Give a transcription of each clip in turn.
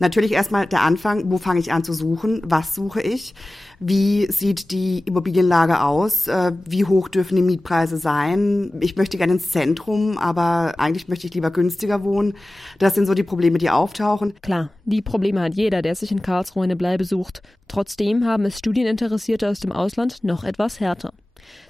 Natürlich erstmal der Anfang, wo fange ich an zu suchen, was suche ich, wie sieht die Immobilienlage aus, äh, wie hoch dürfen die Mietpreise sein. Ich möchte gerne ins Zentrum, aber eigentlich möchte ich lieber günstiger wohnen. Das sind so die Probleme, die auftauchen. Klar, die Probleme hat jeder, der sich in Karlsruhe eine Bleibe sucht. Trotzdem haben es Studieninteressierte aus dem Ausland noch etwas härter.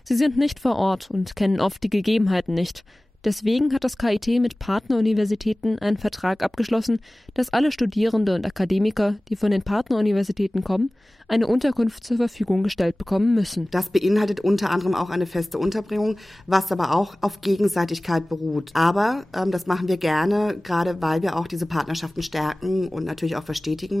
Sie sind nicht vor Ort und kennen oft die Gegebenheiten nicht. Deswegen hat das KIT mit Partneruniversitäten einen Vertrag abgeschlossen, dass alle Studierende und Akademiker, die von den Partneruniversitäten kommen, eine Unterkunft zur Verfügung gestellt bekommen müssen. Das beinhaltet unter anderem auch eine feste Unterbringung, was aber auch auf Gegenseitigkeit beruht. Aber ähm, das machen wir gerne, gerade weil wir auch diese Partnerschaften stärken und natürlich auch verstetigen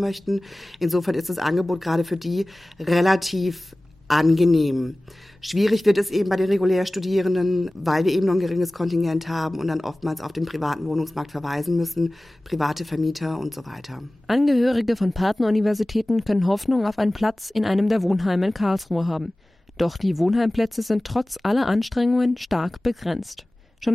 möchten. Insofern ist das Angebot gerade für die relativ angenehm. Schwierig wird es eben bei den Regulärstudierenden, weil wir eben noch ein geringes Kontingent haben und dann oftmals auf den privaten Wohnungsmarkt verweisen müssen, private Vermieter und so weiter. Angehörige von Partneruniversitäten können Hoffnung auf einen Platz in einem der Wohnheime in Karlsruhe haben. Doch die Wohnheimplätze sind trotz aller Anstrengungen stark begrenzt. Schon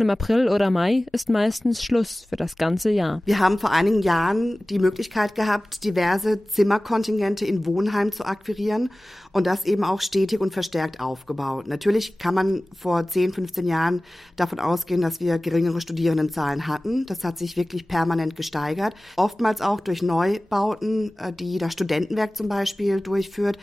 im April oder Mai ist meistens Schluss für das ganze Jahr. Wir haben vor einigen Jahren die Möglichkeit gehabt, diverse Zimmerkontingente in Wohnheim zu akquirieren und das eben auch stetig und verstärkt aufgebaut. Natürlich kann man vor 10, 15 Jahren davon ausgehen, dass wir geringere Studierendenzahlen hatten. Das hat sich wirklich permanent gesteigert. Oftmals auch durch Neubauten, äh, die das Studentenwerk zum Beispiel durchführt.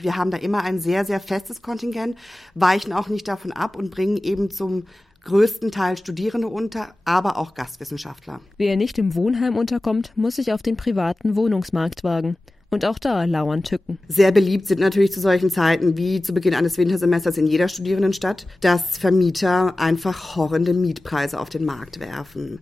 Wir haben da immer ein sehr, sehr festes Kontingent, weichen auch nicht davon ab und bringen eben zum größtenteils Studierende unter, aber auch Gastwissenschaftler. Wer nicht im Wohnheim unterkommt, muss sich auf den privaten Wohnungsmarkt wagen. Und auch da lauern Tücken. Sehr beliebt sind natürlich zu solchen Zeiten wie zu Beginn eines Wintersemesters in jeder Studierendenstadt, dass Vermieter einfach horrende Mietpreise auf den Markt werfen.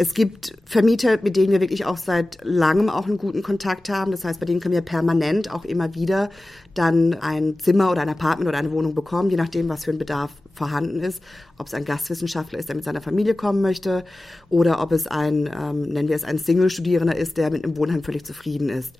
Es gibt Vermieter, mit denen wir wirklich auch seit langem auch einen guten Kontakt haben. Das heißt, bei denen können wir permanent auch immer wieder dann ein Zimmer oder ein Apartment oder eine Wohnung bekommen, je nachdem, was für ein Bedarf vorhanden ist. Ob es ein Gastwissenschaftler ist, der mit seiner Familie kommen möchte, oder ob es ein, ähm, nennen wir es, ein Single-Studierender ist, der mit einem Wohnheim völlig zufrieden ist.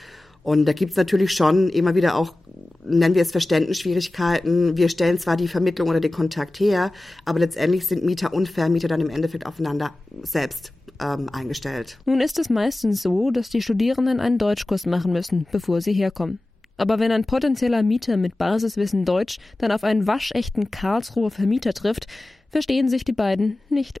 Und da gibt's natürlich schon immer wieder auch, nennen wir es Verständnisschwierigkeiten. Wir stellen zwar die Vermittlung oder den Kontakt her, aber letztendlich sind Mieter und Vermieter dann im Endeffekt aufeinander selbst ähm, eingestellt. Nun ist es meistens so, dass die Studierenden einen Deutschkurs machen müssen, bevor sie herkommen. Aber wenn ein potenzieller Mieter mit Basiswissen Deutsch dann auf einen waschechten Karlsruher Vermieter trifft, verstehen sich die beiden nicht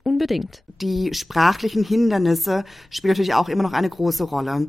unbedingt. Die sprachlichen Hindernisse spielen natürlich auch immer noch eine große Rolle.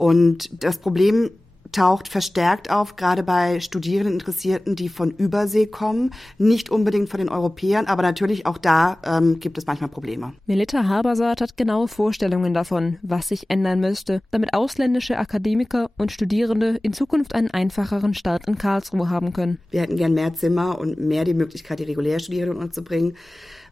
Und das Problem taucht verstärkt auf, gerade bei Studierenden, Interessierten, die von Übersee kommen. Nicht unbedingt von den Europäern, aber natürlich auch da ähm, gibt es manchmal Probleme. Melita Habersaat hat genaue Vorstellungen davon, was sich ändern müsste, damit ausländische Akademiker und Studierende in Zukunft einen einfacheren Start in Karlsruhe haben können. Wir hätten gern mehr Zimmer und mehr die Möglichkeit, die Regulärstudierenden unterzubringen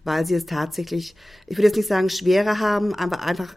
weil sie es tatsächlich, ich würde jetzt nicht sagen schwerer haben, aber einfach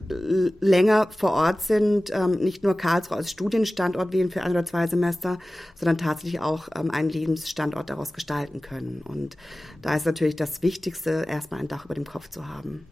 länger vor Ort sind, ähm, nicht nur Karlsruhe als Studienstandort wählen für ein oder zwei Semester, sondern tatsächlich auch ähm, einen Lebensstandort daraus gestalten können. Und da ist natürlich das Wichtigste, erstmal ein Dach über dem Kopf zu haben.